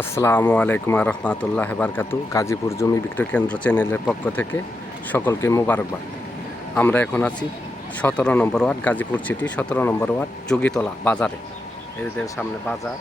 আসসালামু আলাইকুম রহমতুল্লাহ বারকাতু গাজীপুর জমি বিক্রয় কেন্দ্র চ্যানেলের পক্ষ থেকে সকলকে মোবারকবাদ। আমরা এখন আছি সতেরো নম্বর ওয়ার্ড, গাজীপুর সিটি সতেরো নম্বর ওয়ার্ড, যোগীতলা বাজারে। এদের সামনে বাজার।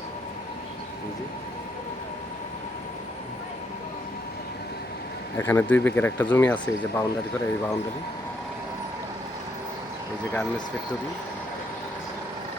এখানে দুই বিঘের একটা জমি আছে, এই যে বাউন্ডারি করে, এই বাউন্ডারি। এই যে গার্মেন্টস ফ্যাক্টরি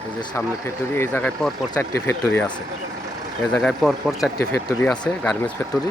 এই যে সামনে ফ্যাক্টরি এই জায়গায় পর পর চারটি ফ্যাক্টরি আছে। এই জায়গায় পরপর পর চারটে ফ্যাক্টরি আছে গার্মেন্টস ফ্যাক্টরি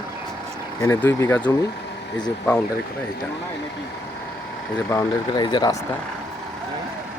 এনে দুই বিঘা জমি, এই যে বাউন্ডারি করা এইটা। এই যে বাউন্ডারি করা এই যে রাস্তা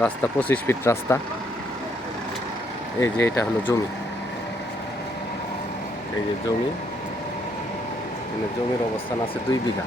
রাস্তা পঁচিশ ফিট রাস্তা। এই যে এটা হলো জমি। এই যে জমি এখানে জমির অবস্থান আছে দুই বিঘা।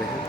দেখেন।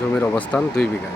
জমির অবস্থান দুই বিঘা।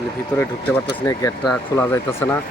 আসলে ভিতরে ঢুকতে পারতেছি না, গেটটা খোলা যাইতেছে না।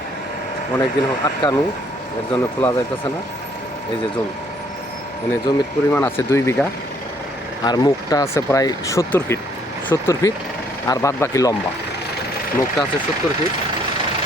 অনেকদিন হোক আটকানো, এর জন্য খোলা যাইতেছে না। এই যে জমি মানে জমির পরিমাণ আছে দুই বিঘা, আর মুখটা আছে প্রায় সত্তর ফিট সত্তর ফিট, আর বাদ বাকি লম্বা। মুখটা আছে সত্তর ফিট,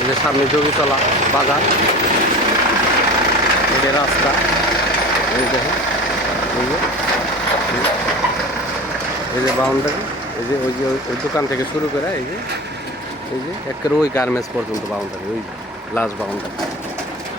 এই যে সামনে জমিতলা বাজার এই যে রাস্তা এই যে, এই যে- বাউন্ডারি, এই যে ওই যে ওই দোকান থেকে শুরু করে এই যে এই যে একেবারে ওই গার্মেন্টস পর্যন্ত বাউন্ডারি ওই লাস্ট বাউন্ডারি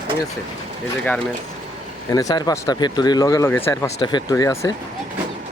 ঠিক আছে? এই যে গার্মেন্টস এনে চার পাঁচটা ফ্যাক্টরি লগে লগে চার পাঁচটা ফ্যাক্টরি আছে।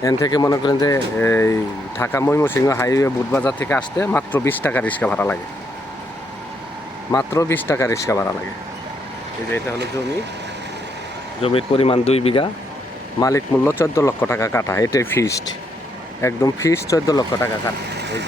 এন থেকে মনে করেন যে, এই ঢাকা ময়মনসিংহ হাইওয়ে বুধবাজার থেকে আসতে মাত্র বিশ টাকা রিক্সা ভাড়া লাগে। মাত্র বিশ টাকা রিক্সা ভাড়া লাগে। এই যে এটা হলো জমি। জমির পরিমাণ দুই বিঘা। মালিক মূল্য চোদ্দ লক্ষ টাকা কাটা এটাই ফিস্ট একদম ফিস্ট চোদ্দ লক্ষ টাকা কাটা এই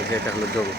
এই যে এটা হলো জমি।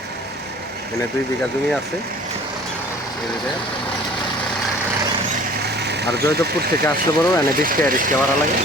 এখানে দুই বিঘা জমি আছে। আর জয়দেবপুর থেকে আসলে বড়, এনে টাকা রিক্সা ভাড়া লাগে।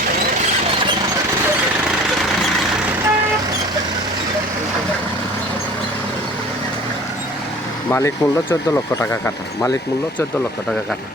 মালিক মূল্য চোদ্দ লক্ষ টাকা কাটা। মালিক মূল্য চোদ্দ লক্ষ টাকা কাটা।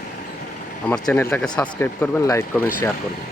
আমার চ্যানেলটাকে সাবস্ক্রাইব করবেন, লাইক করবেন শেয়ার করবেন।